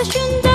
的选择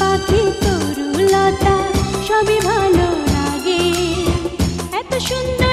পাখি তরুলতা সবই ভালো লাগে। এত সুন্দর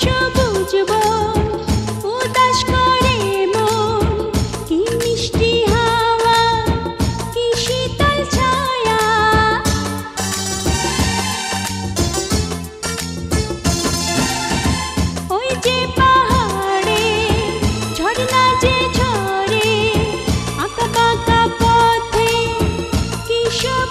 সবুজ বন।